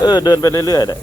เออเดินไปเรื่อยๆเลย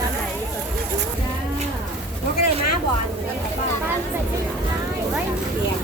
ถ่ายลงหมดยกเลยตัวใหญ่เลย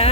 นะ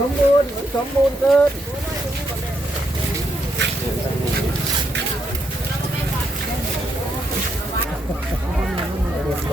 สมบูรณ์สมบูร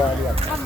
ณ์เกิน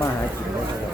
มาหากินได้เลย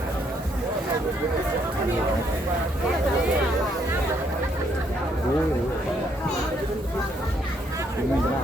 โอ้ยไม่ได้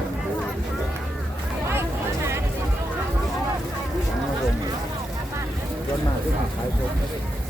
ย้นมาที่มาขายผม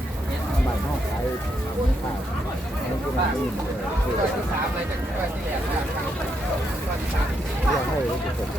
บ้านนอกขายข้าวนี่คือมันนี่คืออยากให้ทุกคน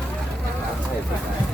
ให้